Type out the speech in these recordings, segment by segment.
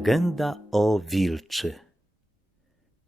Legenda o Wilczy.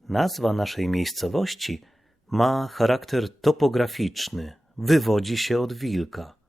Nazwa naszej miejscowości ma charakter topograficzny, wywodzi się od wilka.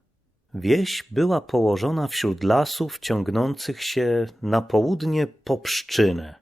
Wieś była położona wśród lasów ciągnących się na południe po Pszczynę,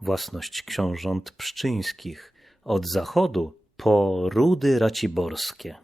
własność książąt pszczyńskich, od zachodu po Rudy Raciborskie.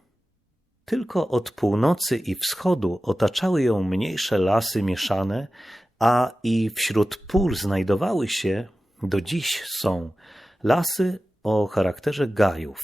Tylko od północy i wschodu otaczały ją mniejsze lasy mieszane, a i wśród pól znajdowały się, do dziś są, lasy o charakterze gajów.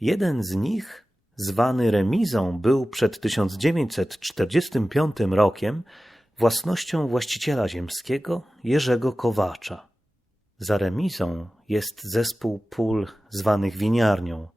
Jeden z nich, zwany remizą, był przed 1945 rokiem własnością właściciela ziemskiego Jerzego Kowacza. Za remizą jest zespół pól zwanych winiarnią.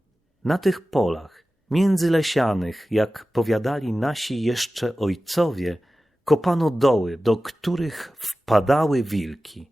Na tych polach, międzylesianych, jak powiadali nasi jeszcze ojcowie, kopano doły, do których wpadały wilki.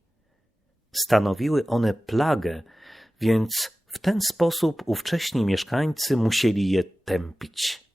Stanowiły one plagę, więc w ten sposób ówcześni mieszkańcy musieli je tępić.